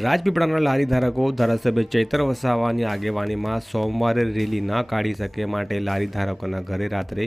રાજપીપળાના લારી ધારકો ધારાસભ્ય ચૈતર વસાવાની આગેવાનીમાં સોમવારે રેલી ના કાઢી શકે માટે લારી ધારકોના ઘરે રાત્રે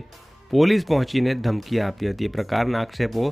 પોલીસ પહોંચીને ધમકી આપી હતી. એ પ્રકારના આક્ષેપો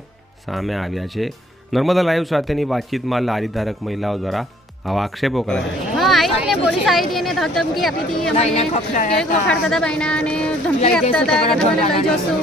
સામે આવ્યા છે. નર્મદા લાઈવ સાથેની વાતચીતમાં લારી ધારક મહિલાઓ દ્વારા આવા આક્ષેપો કરાયા છે. હા આવી ને પોલીસ આવી હતી અને ધમકી આપી હતી. અમને કે ખોખાડતા હતા. ભાઈના અને ધમકી આપતા હતા કે તમને લઈ જશું.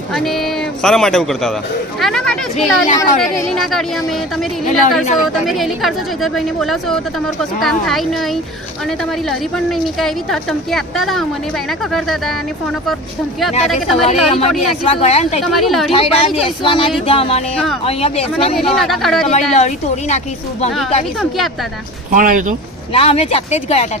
અને શાના માટે એવું કરતા હતા? આના માટે જ કે લારી માટે રેલી ના કાઢીએ અમે તમે રેલી ના કાઢશો તમે રેલી કાઢશો જયધરભાઈને બોલાવશો તો તમારું કશું કામ થાય નહીં. અને તમારી લરી પણ નહીં નીકળે એવી ધમકી આપતા હતા અમને બહેના ખગડતા હતા અને ફોન ઉપર ધમકી આપતા હતા કે તમારી લરી તોડી નાખીશું તમારી લરી ઉપાડી જઈશું અમે. દીધા અમને. અહીંયા બેસવા રેલી નતા કાઢવા તમારી દીધા. લડી તોડી નાખીશું ભંગી કાઢી ધમકી આપતા હતા. કોણ આવ્યું હતું ના અમે જાતે જ ગયા હતા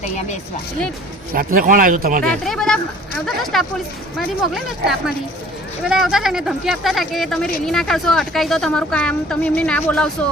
ત્યાં બેસવા. રાત્રે કોણ આવ્યું તમારે રાત્રે બધા આવતા હતા સ્ટાફ પોલીસમાંથી મોકલે ને સ્ટાફમાંથી એ બધા આવતા હતા ને ધમકી આપતા હતા કે તમે રેલી ના ખાશો અટકાવી દો તમારું કામ તમે એમને ના બોલાવશો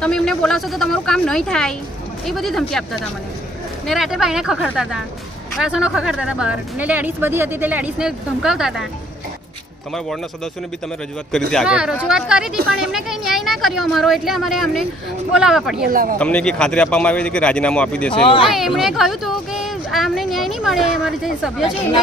તમે એમને બોલાવશો તો તમારું કામ નહીં થાય. એ બધી ધમકી આપતા હતા મને. ને રાત્રે ભાઈને ખખડતા હતા. વાસણો ખખડતા હતા બહાર. ને લેડીઝ બધી હતી તે લેડીઝને ધમકાવતા હતા. તમારા વોર્ડના સદસ્યોને બી તમે રજૂઆત કરી હતી હા રજૂઆત કરી હતી પણ એમને કંઈ કર્યો અમારો એટલે અમારે અમને બોલાવવા પડ્યા. તમને કે ખાતરી આપવામાં આવી હતી કે રાજીનામું આપી દેશે એમણે કહ્યું હતું કે અમને ન્યાય નહીં મળે અમારે જે સભ્ય છે એમણે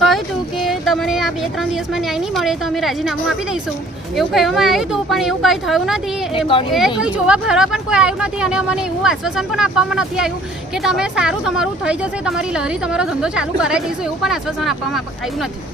કહ્યું હતું કે તમને આ બે ત્રણ દિવસમાં ન્યાય નહીં મળે તો અમે રાજીનામું આપી દઈશું. એવું કહેવામાં આવ્યું હતું પણ એવું કંઈ થયું નથી. એ એ કોઈ જોવા ફરવા પણ કોઈ આવ્યું નથી અને અમને એવું આશ્વાસન પણ આપવામાં નથી આવ્યું કે તમે સારું તમારું થઈ જશે તમારી લહેરી તમારો ધંધો ચાલુ કરાવી દઈશું એવું પણ આશ્વાસન આપવામાં આવ્યું નથી.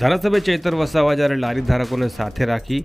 ધારાસભ્ય ચૈતર વસાવા જ્યારે લારી ધારકોને સાથે રાખી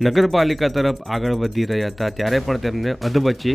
નગરપાલિકા તરફ આગળ વધી રહ્યા હતા, ત્યારે પણ તેમને અધવચ્ચે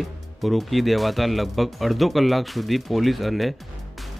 રોકી દેવાતા લગભગ અડધો કલાક સુધી પોલીસ અને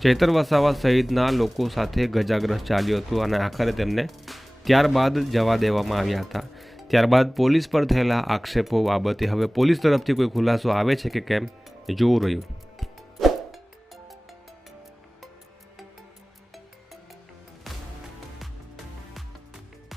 ચૈતર વસાવા સહિતના લોકો સાથે ગજાગ્રહ ચાલ્યું હતું અને આખરે તેમને ત્યારબાદ જવા દેવામાં આવ્યા હતા. ત્યારબાદ પોલીસ પર થયેલા આક્ષેપો બાબતે હવે પોલીસ તરફથી કોઈ ખુલાસો આવે છે કે કેમ? જોવું રહ્યું.